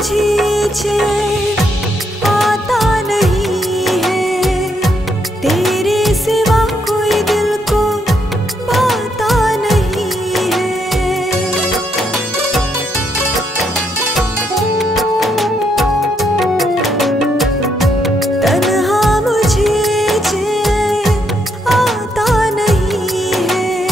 季节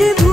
tu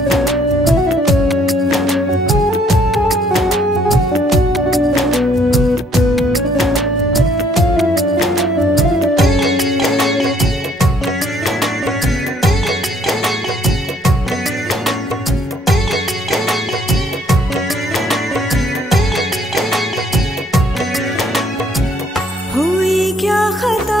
क्या खता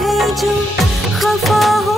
है जो खफा हो